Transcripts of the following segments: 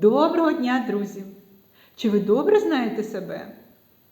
Доброго дня, друзі! Чи ви добре знаєте себе?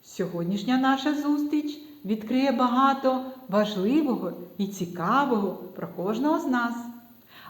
Сьогоднішня наша зустріч відкриє багато важливого і цікавого про кожного з нас.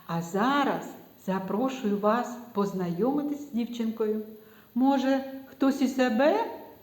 А зараз запрошую вас познайомитись з дівчинкою. Може, хтось і себе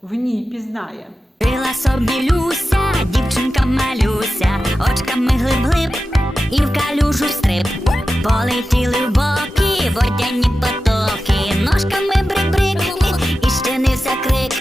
в ній пізнає. Жила собі Люся, дівчинка малюся, очками глиб-глиб і в калюжу стрип. Полетіли в боки, водяні потоки, ножками брик-брик, і щинився крик.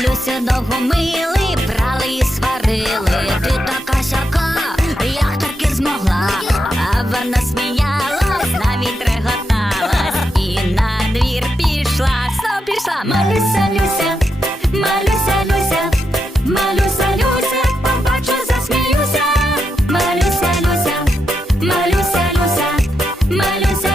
Люсю довго мили, брали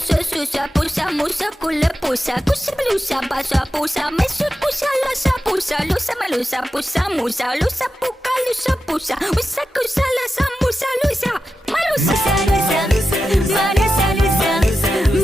Люся, Сюся, Пуся, Муся, Куля, Пуся, Куся, Блюся, Бася, Пуся, Мисю, Пуся, Лася, Пуся, Люся, малюся, Пуся, Муся, Люся, Пука, Люся, Пуся, Уся, Куся, Лася, Муся, Люся, Малюся, Люся, Люся,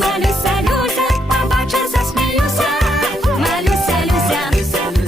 Малюся, Люся, побачу, засміюся. Малюся, Люся,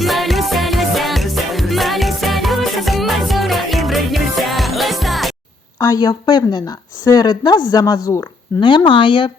Малюся, Люся, Малюся, Люся, за і бруднюся. Ось. А я впевнена, серед нас замазур немає.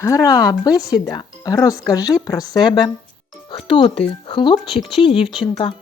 Гра бесіда. Розкажи про себе. Хто ти, хлопчик чи дівчинка?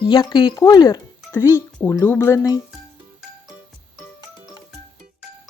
Який колір твій улюблений?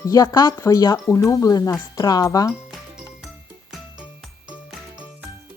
Яка твоя улюблена страва?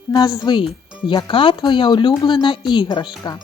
Назви, яка твоя улюблена іграшка?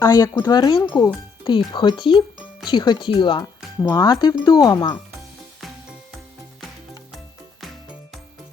А яку тваринку ти б хотів чи хотіла мати вдома?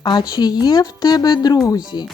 А чи є в тебе друзі?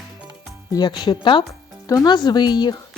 Якщо так, то назви їх.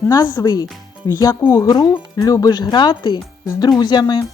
Назви, в яку гру любиш грати з друзями.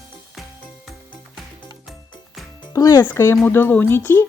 Плескаємо долоні ті,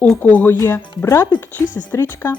у кого є братик чи сестричка.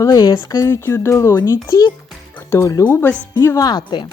Плескають у долоні ті, хто любить співати.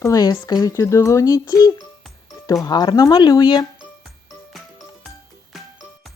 Плескають у долоні ті, хто гарно малює.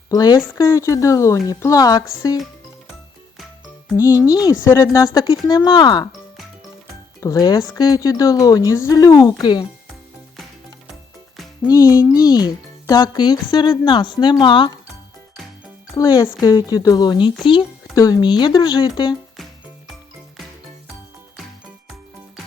Плескають у долоні плакси. Ні, ні, серед нас таких нема. Плескають у долоні злюки. Ні, ні, таких серед нас нема. Плескають у долоні ті, хто вміє дружити.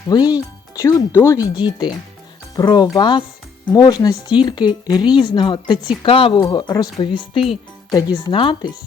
Ви чудові діти. Про вас можна стільки різного та цікавого розповісти та дізнатись.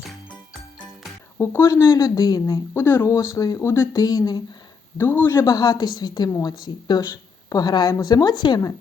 У кожної людини, у дорослої, у дитини дуже багатий світ емоцій. Тож пограємо з емоціями.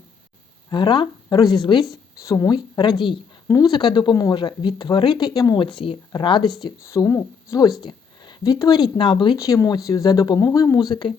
Гра розізлись, сумуй, радій. Музика допоможе відтворити емоції радості, суму, злості. Відтворіть на обличчі емоцію за допомогою музики.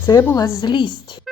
Це була злість.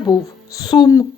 Був сум.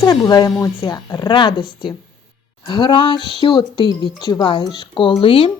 Це була емоція радості. Гра, що ти відчуваєш, коли?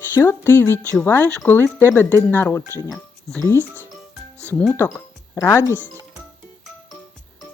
Що ти відчуваєш, коли в тебе день народження? Злість, смуток, радість.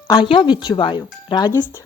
А я відчуваю радість.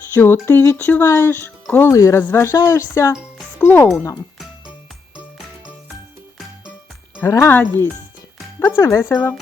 Що ти відчуваєш, коли розважаєшся з клоуном? Радість. Бо це весело.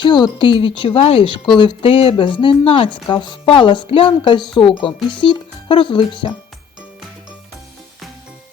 Що ти відчуваєш, коли в тебе зненацька впала склянка з соком і сік розлився?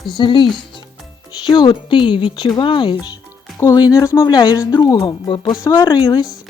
Злість. Що ти відчуваєш, коли не розмовляєш з другом, бо посварились?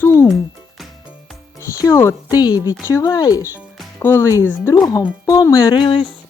Сум. Що ти відчуваєш, коли з другом помирились?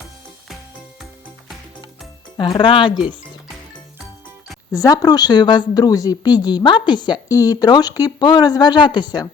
Радість. Запрошую вас, друзі, підійматися і трошки порозважатися.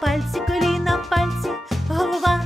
Пальці, коліна, пальці, голова,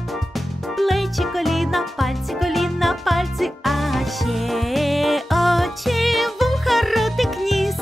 плечі, коліна, пальці, коліна, пальці, а ще очі, вуха, ротик, ніс,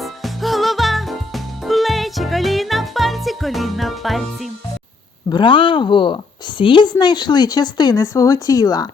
голова, плечі, коліна, пальці, коліна, пальці. Браво! Всі знайшли частини свого тіла.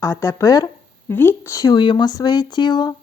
А тепер відчуємо своє тіло.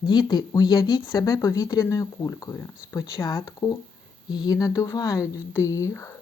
Діти, уявіть себе повітряною кулькою. Спочатку її надувають вдих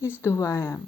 і здуваємо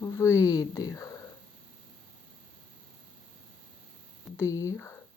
видих. Вдих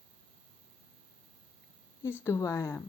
і здуваємо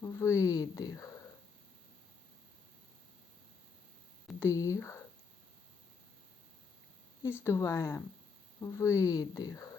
видих. Вдих і здуваємо видих.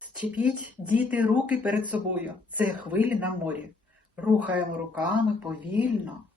Зчепіть, діти, руки перед собою. Це хвилі на морі. Рухаємо руками повільно,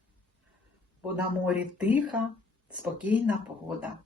бо на морі тиха, спокійна погода.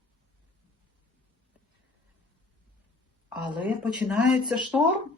Але починається шторм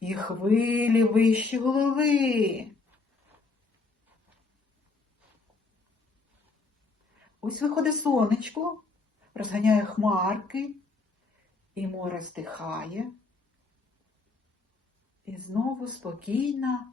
і хвилі вище голови. Ось виходить сонечко, розганяє хмарки, і море стихає. І знову спокійна,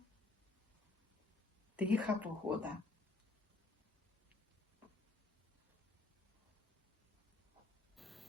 тиха погода.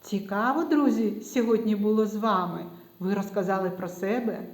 Цікаво, друзі, сьогодні було з вами. Ви розказали про себе,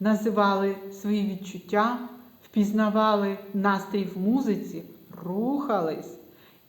називали свої відчуття, впізнавали настрій в музиці, рухались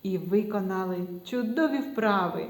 і виконали чудові вправи,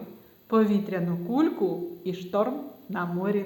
повітряну кульку і шторм на морі.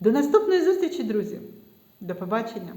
До наступної зустрічі, друзі! До побачення!